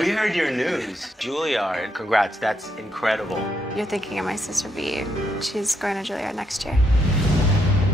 We heard your news. Juilliard. Congrats. That's incredible. You're thinking of my sister B. She's going to Juilliard next year.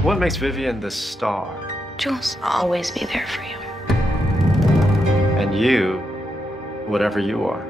What makes Vivian the star? Jules, I'll always be there for you. And you, whatever you are.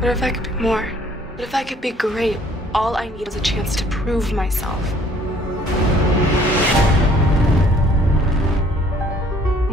What if I could be more? What if I could be great? All I need is a chance to prove myself.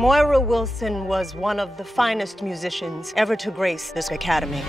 Moira Wilson was one of the finest musicians ever to grace this academy.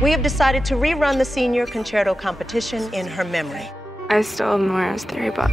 We have decided to rerun the senior concerto competition in her memory. I stole Moira's theory book.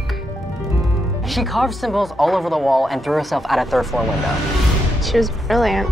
She carved symbols all over the wall and threw herself out a third floor window. She was brilliant.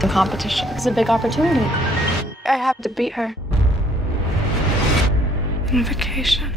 The competition is a big opportunity. I have to beat her. Invocation.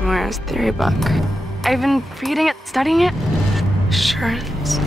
Moira's theory book. I've been reading it, studying it. Assurance.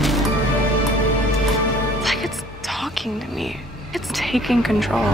It's like it's talking to me. It's taking control.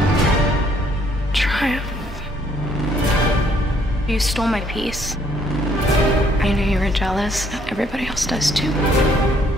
Triumph. You stole my piece. I knew you were jealous. Everybody else does too.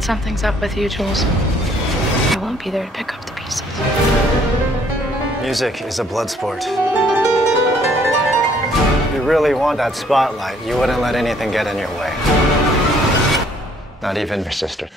Something's up with you, Jules. I won't be there to pick up the pieces. Music is a blood sport. You really want that spotlight, you wouldn't let anything get in your way. Not even your sister.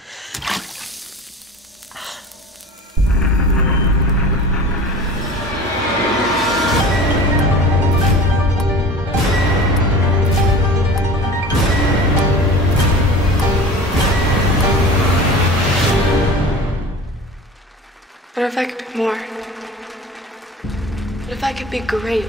What if I could be more? What if I could be great?